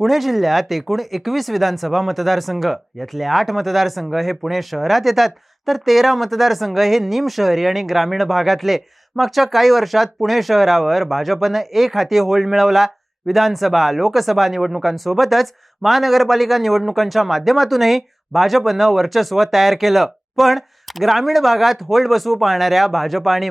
पुणे जिल्ह्यात एकूण एकवीस विधानसभा मतदारसंघ यातले आठ मतदारसंघ हे पुणे शहरात येतात. तर तेरा मतदारसंघ हे निम शहरी आणि ग्रामीण भागातले. मागच्या काही वर्षात पुणे शहरावर भाजपनं एक हाती होल्ड मिळवला. विधानसभा लोकसभा निवडणुकांसोबतच महानगरपालिका निवडणुकांच्या माध्यमातूनही भाजपनं वर्चस्व तयार केलं. पण ग्रामीण भागात होल्ड बसवू पाहणाऱ्या भाजप आणि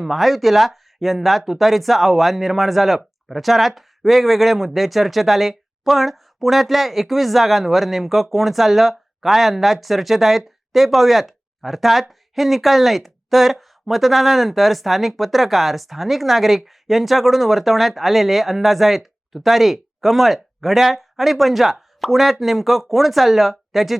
महायुतीला यंदा तुतारीचं आव्हान निर्माण झालं. प्रचारात वेगवेगळे मुद्दे चर्चेत आले. पण पुण्यातल्या एकवीस जागांवर नेमकं कोण चाललं काय अंदाज चर्चेत आहेत ते पाहूयात. अर्थात हे निकाल नाहीत तर मतदानानंतर स्थानिक पत्रकार स्थानिक नागरिक यांच्याकडून वर्तवण्यात आलेले अंदाज आहेत. तुतारी कमळ घड्याळ आणि पंजा पुण्यात नेमकं कोण चाललं त्याची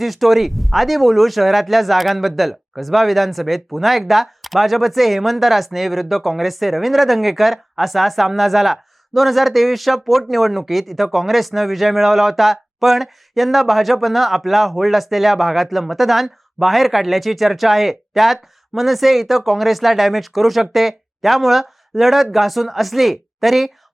ती स्टोरी आधी बोलू शहरातल्या जागांबद्दल. कसबा विधानसभेत पुन्हा एकदा भाजपचे हेमंत रासने विरुद्ध काँग्रेसचे रवींद्र धंगेकर असा सामना झाला. दोन हजार तेवीसच्या पोटनिवडणुकीत इथं काँग्रेसनं विजय मिळवला होता. पण यंदा भाजपनं आपला होल्ड असलेल्या भागातलं मतदान बाहेर काढल्याची चर्चा आहे. त्यात मनसे इथं काँग्रेसला डॅमेज करू शकते. त्यामुळं लढत घासून असली तरी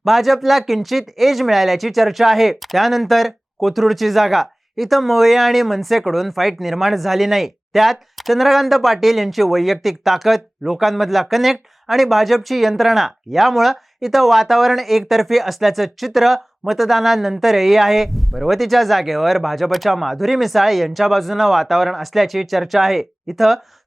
भाजपला किंचित एज मिळाल्याची चर्चा आहे. त्यानंतर कोथरूडची जागा. इथं मवळे आणि मनसेकडून फाईट निर्माण झाली नाही. त्यात चंद्रकांत पाटील यांची वैयक्तिक ताकद लोकांमधला कनेक्ट आणि भाजपची यंत्रणा. यामुळं इथं वातावरण एकतर्फी असल्याचं चित्र मतदानानंतरही आहे. पर्वतीच्या जागेवर भाजपच्या माधुरी मिसाळ यांच्या बाजूनं वातावरण असल्याची चर्चा आहे. इथं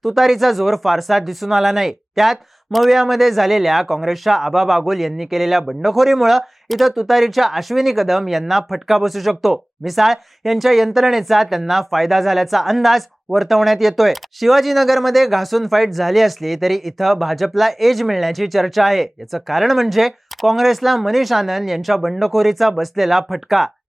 तुतारीचा जोर फारसा दिसून आला नाही. त्यात मवियामध्ये झालेल्या काँग्रेसच्या आबा बागुल यांनी केलेल्या बंडखोरीमुळं इथं तुतारीच्या अश्विनी कदम यांना फटका बसू शकतो. मिसाळ यांच्या यंत्रणेचा त्यांना फायदा झाल्याचा अंदाज वर्तवण्यात येतोय. शिवाजीनगरमध्ये घासून फाईट झाली असली तरी इथं भाजपला एज मिळण्याची चर्चा आहे. याचं कारण म्हणजे काँग्रेसला मनीष आनंद यांच्या बंडखोरीचा बसलेला फटका.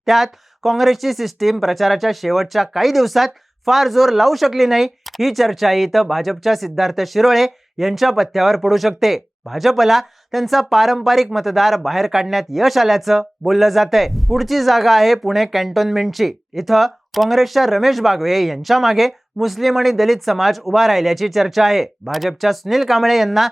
त्यात काँग्रेसची सिस्टीम प्रचाराच्या शेवटच्या काही दिवसात फार जोर लावू शकली नाही. ही चर्चा इथं भाजपच्या सिद्धार्थ शिरोळे यांच्या पथ्यावर पडू शकते. भाजपला त्यांचा पारंपरिक मतदार बाहेर काढण्यात यश आल्याचं बोललं जात आहे पुढची जागा आहे पुणे कॅन्टोन्मेंटची. इथं काँग्रेसच्या रमेश बागवे यांच्या मागे मुस्लिम आणि दलित समाज उभा राहिल्याची चर्चा आहे. भाजपच्या सुनील कांबळे यांना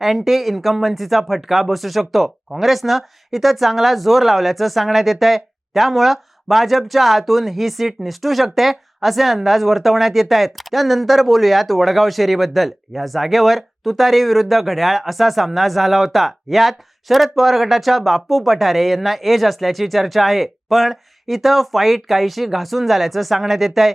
अँटी इन्कम्बन्सीचा फटका बसू शकतो. काँग्रेसनं इथं चांगला जोर लावल्याचं सांगण्यात येत आहे त्यामुळं भाजपच्या हातून ही सीट निसटू शकते असे अंदाज वर्तवण्यात येत आहेत. त्यानंतर बोलूयात वडगाव शेरीबद्दल या जागेवर तुतारी विरुद्ध घड्याळ असा सामना झाला होता. यात शरद पवार गटाच्या बापू पठारे यांना एज असल्याची चर्चा आहे. पण इथं फाईट काहीशी घासून झाल्याचं सांगण्यात येत आहे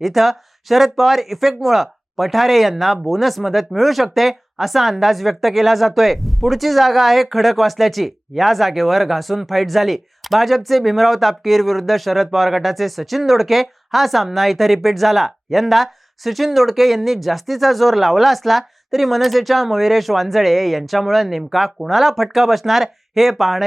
इथं शरद पवार इफेक्टमुळं पठारे यांना बोनस मदत मिळू शकते असा अंदाज व्यक्त केला जातोय. पुढची जागा आहे खडकवासल्याची या जागेवर घासून फाईट झाली. भाजपचे भीमराव तापकीर विरुद्ध शरद पवार गटाचे सचिन दोडके हा सामना इथं रिपीट झाला. यंदा सचिन दोडके यांनी जास्तीचा जोर लावला असला तरी मनसेच्या मयुरेश वांजळे यांच्यामुळे नेमका कुणाला फटका बसणार हे पाहणं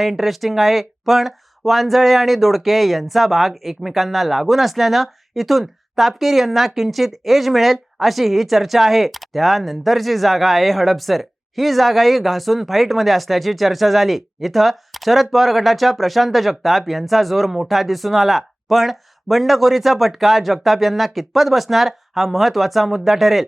इंटरेस्टिंग आहे. पण वांजळे आणि दोडके यांचा भाग एकमेकांना लागून असल्यानं इथून तापकीर यांना किंचित एज मिळेल अशी ही चर्चा आहे. त्यानंतरची जागा आहे हडपसर. ही जागाही घासून फाईटमध्ये असल्याची चर्चा झाली. इथं शरद पवार गटाच्या प्रशांत जगताप यांचा जोर मोठा दिसून आला. पण बंडखोरीचा फटका जगताप यांना कितपत बसणार हा महत्त्वाचा मुद्दा ठरेल.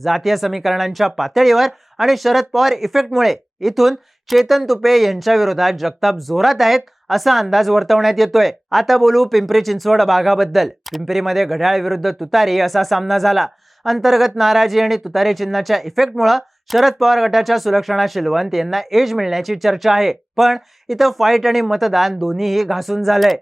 जातीय समीकरणांच्या पातळीवर आणि शरद पवार इफेक्टमुळे इथून चेतन तुपे यांच्या विरोधात जगताप जोरात आहेत. असा अंदाज वर्तवण्यात येतोय. आता बोलू पिंपरी चिंचवड भागाबद्दल. पिंपरीमध्ये घड्याळ विरुद्ध तुतारी असा सामना झाला. अंतर्गत नाराजी आणि तुतारी चिन्हाच्या इफेक्टमुळं शरद पवार गटाच्या सुलक्षणा शिलवंत यांना एज मिळण्याची चर्चा आहे. पण इथं फाईट आणि मतदान दोन्हीही घासून झालंय.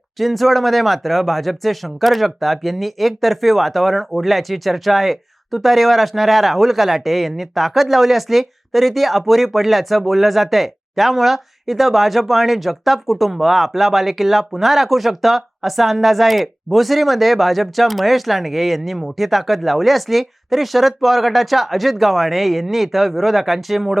चिंचवडमध्ये मात्र भाजपचे शंकर जगताप यांनी एकतर्फी वातावरण ओढल्याची चर्चा आहे. तुतारीवर असणाऱ्या राहुल कलाटे यांनी ताकद लावली असली तरी ती अपुरी पडल्याचं बोललं जात आहे त्यामुळं इथं भाजप आणि जगताप कुटुंब आपला बालेकिल्ला पुन्हा राखू शकतं असा अंदाज आहे. भोसरीमध्ये भाजपच्या महेश लांडगे यांनी मोठी ताकद लावली असली तरी शरद पवार गटाच्या अजित गव्हाणे यांनी इथं विरोधकांची मूड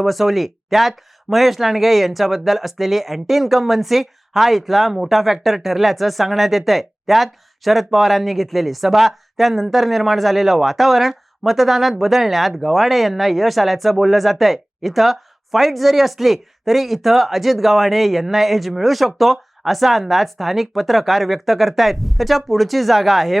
बसवली. त्यात महेश लांडगे यांच्याबद्दल असलेली अँटी इन्कम्बन्सी हा इथला मोठा फॅक्टर ठरल्याचं सांगण्यात येत आहे त्यात शरद पवारांनी घेतलेली सभा त्यानंतर निर्माण झालेलं वातावरण मतदानात बदलण्यात गव्हाणे यांना यश आल्याचं बोललं जात आहे इथं फाईट जरी असली तरी इथं अजित गव्हाणे यांना एज मिळू शकतो असा अंदाज स्थानिक पत्रकार व्यक्त करतायत. त्याच्या पुढची जागा आहे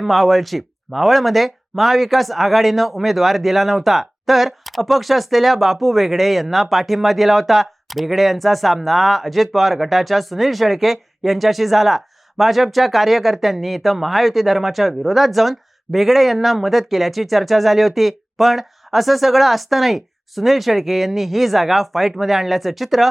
मावळची. मावळमध्ये महाविकास आघाडीनं उमेदवार दिला नव्हता. तर अपक्ष असलेल्या बापू बेगडे यांना पाठिंबा दिला होता. बेगडे यांचा सामना अजित पवार गटाच्या सुनील शेळके यांच्याशी झाला. भाजपच्या कार्यकर्त्यांनी इथं महायुती धर्माच्या विरोधात जाऊन बेगडे यांना मदत केल्याची चर्चा झाली होती. पण असं सगळं असतानाही सुनील शेळके यांनी ही जागा फाईटमध्ये आणल्याचं चित्र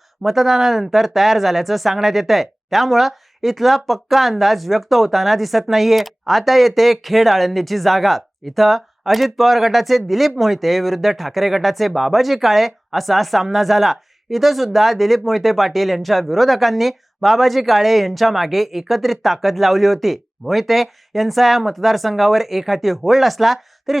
मतदानानंतर तयार झाल्याचं सांगण्यात येत आहे त्यामुळं इथला पक्का अंदाज व्यक्त होताना दिसत नाहीये. आता येते खेड आळंदीची जागा. इथं अजित पवार गटाचे दिलीप मोहिते विरुद्ध ठाकरे गटाचे बाबाजी काळे असा सामना झाला. इथं सुद्धा दिलीप मोहिते पाटील यांच्या विरोधकांनी बाबाजी काळे यांच्या मागे एकत्रित ताकद लावली होती. मोहिते यांचा या मतदारसंघावर एक हाती होल्ड असला तरी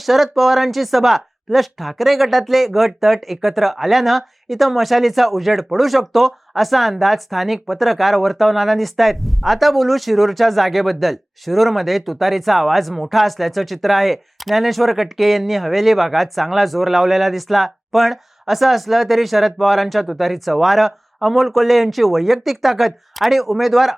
शरद पवारांची सभा प्लस ठाकरे गटातले गट तट एकत्र आल्यानं इथं मशालीचा उजेड पडू शकतो असा अंदाज स्थानिक पत्रकार वर्तवताना दिसत आहेत आता बोलू शिरूरच्या जागेबद्दल. शिरूरमध्ये तुतारीचा आवाज मोठा असल्याचं चित्र आहे. ज्ञानेश्वर कटके यांनी हवेली भागात चांगला जोर लावलेला दिसला. पण असं असलं तरी शरद पवारांच्या तुतारीचं वारं अमोल कोल्हे यांची वैयक्तिक ताकद आणि उमेदवार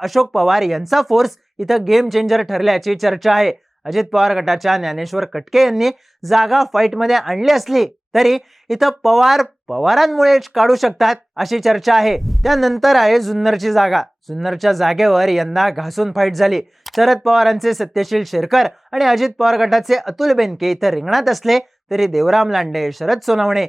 अशोक पवार यांचा फोर्स इथं गेम चेंजर ठरल्याची चर्चा आहे. अजित पवार गटाच्या ज्ञानेश्वर कटके यांनी जागा फाईटमध्ये आणली असली तरी इथं पवार पवारांमुळे काढू शकतात अशी चर्चा आहे. त्यानंतर आहे जुन्नरची जागा. जुन्नरच्या जागेवर यंदा घासून फाईट झाली. शरद पवारांचे सत्यशील शेरकर आणि अजित पवार गटाचे अतुल बेनके इथं रिंगणात असले तरी देवराम लांडे शरद सोनावणे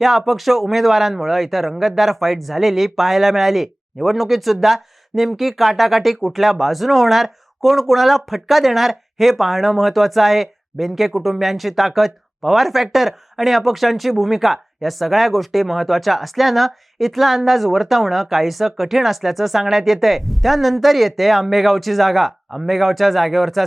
या अपक्ष उमेदवारांमुळे इथं रंगतदार फाईट झालेली पाहायला मिळाली. निवडणुकीत सुद्धा नेमकी काटाकाटी कुठल्या बाजूने होणार? कोण कुणाला फटका देणार? हे पाहणं महत्वाचं आहे. बेनके कुटुंबियांची ताकद पवार फॅक्टर आणि अपक्षांची भूमिका या सगळ्या गोष्टी महत्त्वाच्या असल्यानं इथला अंदाज वर्तवणं काहीसं कठीण असल्याचं सांगण्यात येते त्यानंतर येते आंबेगावची जागा. आंबेगावच्या जागेवरचा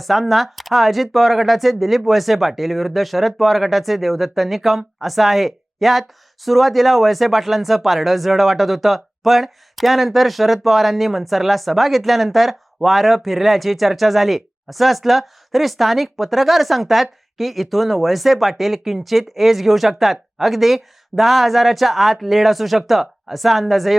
सामना हा अजित पवार गटाचे दिलीप वळसे पाटील विरुद्ध शरद पवार गटाचे देवदत्त निकम असा आहे. यात सुरुवातीला वळसे पाटलांचं पारडं जड वाटत होतं. पण त्यानंतर शरद पवारांनी मनसरला सभा घेतल्यानंतर वारं फिरल्याची चर्चा झाली. असं असलं तरी स्थानिक पत्रकार सांगतात की इथून वळसे पाटील किंचित एज घेऊ शकतात. अगदी दहा हजाराच्या आत लेड असू शकतं असा अंदाजही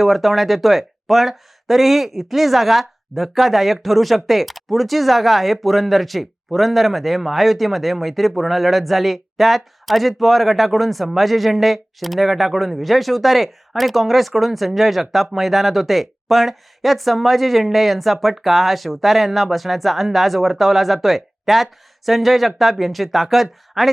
वर्तवण्यात येतोय. पण तरीही इथली जागा धक्कादायक ठरू शकते. पुढची जागा आहे पुरंदरची. पुरंदरमध्ये महायुतीमध्ये मैत्रीपूर्ण लढत झाली. त्यात अजित पवार गटाकडून संभाजी झेंडे शिंदे गटाकडून विजय शिवतारे आणि काँग्रेसकडून संजय जगताप मैदानात होते. पण यात संभाजी झेंडे यांचा फटका हा शिवतारे यांना बसण्याचा अंदाज वर्तवला जातोय. त्यात संजय जगताप यांची ताकद आणि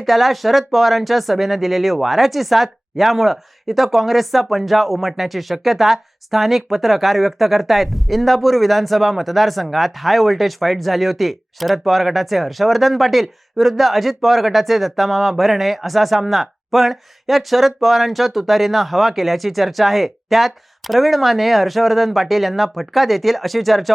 त्याला शरद पवारांच्या सभेनं दिलेली वाऱ्याची साथ. यामुळं इथं काँग्रेसचा पंजा उमटण्याची शक्यता स्थानिक पत्रकार व्यक्त करतायत. इंदापूर विधानसभा मतदारसंघात हाय व्होल्टेज फाईट झाली होती. शरद पवार गटाचे हर्षवर्धन पाटील विरुद्ध अजित पवार गटाचे दत्तामामा भरणे असा सामना. पण यात शरद पवारांच्या तुतारीनं हवा केल्याची चर्चा आहे. त्यात प्रवीण माने हर्षवर्धन पाटील यांना फटका देतील अशी चर्चा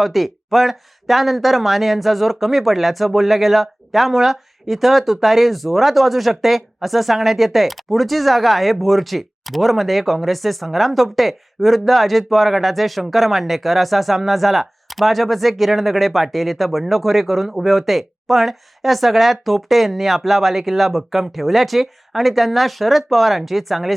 होती. पण त्यानंतर माने यांचा जोर कमी पडल्याचं बोललं गेलं. त्यामुळं इथं तुतारी जोरात वाजू शकते असं सांगण्यात येतंय. पुढची जागा आहे भोरची. भोरमध्ये काँग्रेसचे संग्राम थोपटे विरुद्ध अजित पवार गटाचे शंकर मांडेकर असा सामना झाला. भाजपचे किरण दगडे पाटील इथं बंडखोरी करून उभे होते. पण या सगळ्यात थोपटे यांनी आपला बालेकिल्ला भक्कम ठेवल्याची आणि त्यांना शरद पवारांची चांगली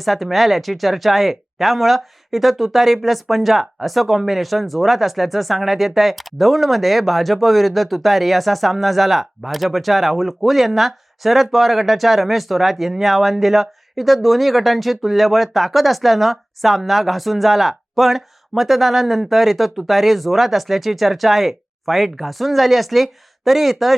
साथ मिळाल्याची चर्चा आहे. त्यामुळं इथं तुतारी प्लस पंजा असं कॉम्बिनेशन जोरात असल्याचं सांगण्यात येत आहे दौंडमध्ये भाजप विरुद्ध तुतारी असा सामना झाला. भाजपच्या राहुल कुल यांना शरद पवार गटाच्या रमेश थोरात यांनी आव्हान दिलं. इथं दोन्ही गटांची तुल्यबळ ताकद असल्यानं सामना घासून झाला. पण मतदानानंतर इथं तुतारी जोरात असल्याची चर्चा आहे. फाईट घासून झाली असली तरी इथं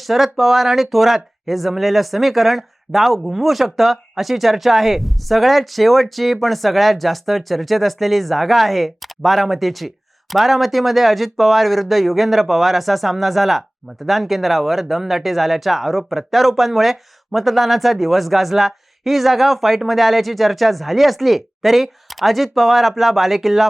शरद पवार आणि थोरात हे जमलेलं समीकरण डाव घुमवू शकतं अशी चर्चा आहे. सगळ्यात शेवटची पण सगळ्यात जास्त चर्चेत असलेली जागा आहे बारामतीची. बारामतीमध्ये अजित पवार विरुद्ध योगेंद्र पवार असा सामना झाला. मतदान केंद्रावर दमदाटी झाल्याच्या आरोप प्रत्यारोपांमुळे मतदानाचा दिवस गाजला. ही जागा फाईटमध्ये आल्याची चर्चा झाली असली तरी अजित पवार आपला बालेकिल्ला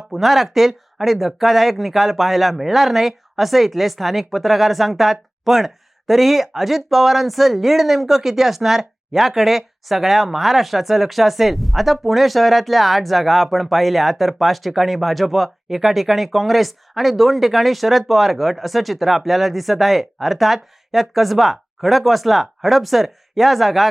पुन्हा राखतील आणि धक्कादायक निकाल पाहायला मिळणार नाही असं इथले स्थानिक पत्रकार सांगतात. पण तरीही अजित पवारांचं लीड नेमकं किती असणार याकडे सगळ्या महाराष्ट्राचं लक्ष असेल. आता पुणे शहरातल्या आठ जागा आपण पाहिल्या तर पाच ठिकाणी भाजप एका ठिकाणी काँग्रेस आणि दोन ठिकाणी शरद पवार गट असं चित्र आपल्याला दिसत आहे. अर्थात यात कसबा खडकवासला हडपसर या जागा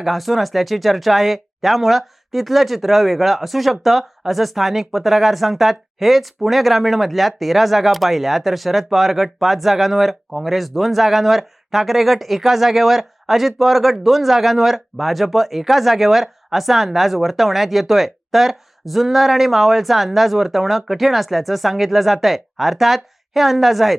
घासून असल्याची चर्चा आहे. त्यामुळं तिथलं चित्र वेगळं असू शकतं असं स्थानिक पत्रकार सांगतात. हेच पुणे ग्रामीणमधल्या तेरा जागा पाहिल्या तर शरद पवार गट पाच जागांवर काँग्रेस दोन जागांवर ठाकरे गट एका जागेवर अजित पवार गट दोन जागांवर भाजप एका जागेवर असा अंदाज वर्तवण्यात येतोय. तर जुन्नर आणि मावळचा अंदाज वर्तवणं कठीण असल्याचं सांगितलं जात आहे अर्थात हे अंदाज आहेत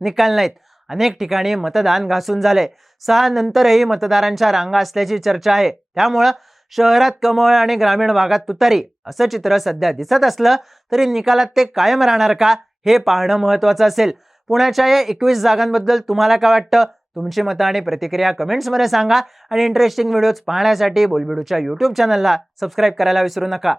निकाल नाहीत. अनेक ठिकाणी मतदान घासून झाले. सहा नंतरही मतदारांच्या रांगा असल्याची चर्चा आहे. त्यामुळं शहरात कमळ आणि ग्रामीण भागात तुतारी असं चित्र सध्या दिसत असलं तरी निकालात ते कायम राहणार का हे पाहणं महत्वाचं असेल. पुण्याच्या या एकवीस जागांबद्दल तुम्हाला काय वाटतं? तुमची मतं आणि प्रतिक्रिया कमेंट्समध्ये सांगा. आणि इंटरेस्टिंग व्हिडिओज पाहण्यासाठी बोलबिडूच्या यूट्यूब चॅनलला सबस्क्राईब करायला विसरू नका.